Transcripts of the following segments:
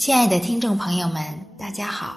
亲爱的听众朋友们，大家好！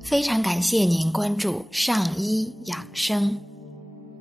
非常感谢您关注上医养生，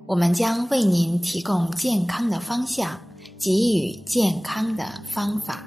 我们将为您提供健康的方向，给予健康的方法。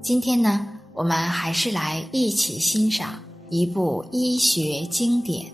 今天呢，我们还是来一起欣赏一部医学经典《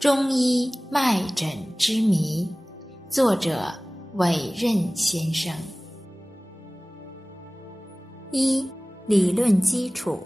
中医脉诊之谜》，作者韦任先生。一理论基础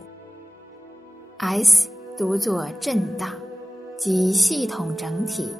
，S 读作震荡，即系统整体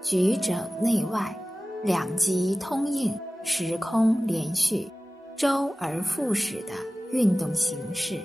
举整内外两极通应、时空连续、周而复始的运动形式，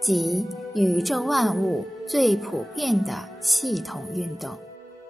即宇宙万物最普遍的系统运动、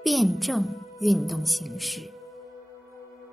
辩证运动形式。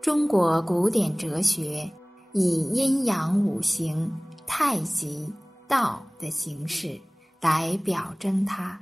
中国古典哲学以阴阳五行。太极道的形式来表征它。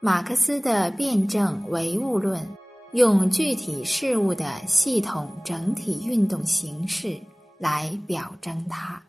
马克思的辩证唯物论用具体事物的系统整体运动形式来表征它。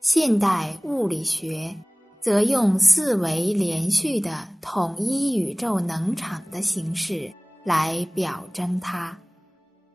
现代物理学则用四维连续的统一宇宙能场的形式来表征它。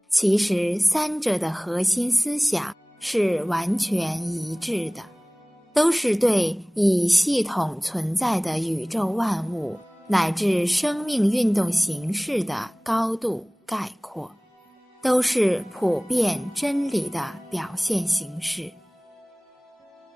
其实，三者的核心思想。是完全一致的，都是对以系统存在的宇宙万物乃至生命运动形式的高度概括，都是普遍真理的表现形式。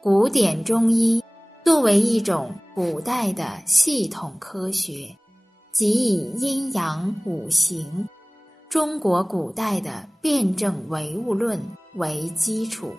古典中医作为一种古代的系统科学，即以阴阳五行。中国古代的辩证唯物论为基础，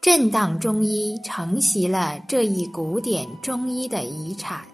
震荡中医承袭了这一古典中医的遗产，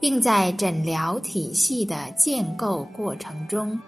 并在诊疗体系的建构过程中，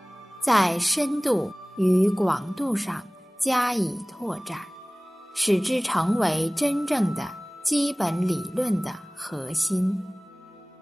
在深度与广度上加以拓展，使之成为真正的基本理论的核心，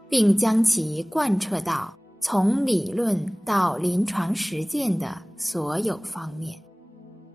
并将其贯彻到。从理论到临床实践的所有方面，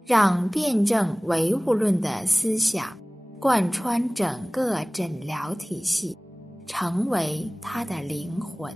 让辩证唯物论的思想贯穿整个诊疗体系，成为它的灵魂。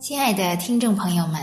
亲爱的听众朋友们，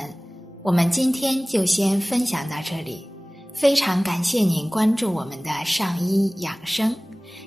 我们今天就先分享到这里。非常感谢您关注我们的上医养生，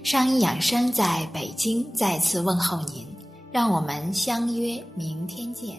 上医养生在北京再次问候您。让我们相约明天见。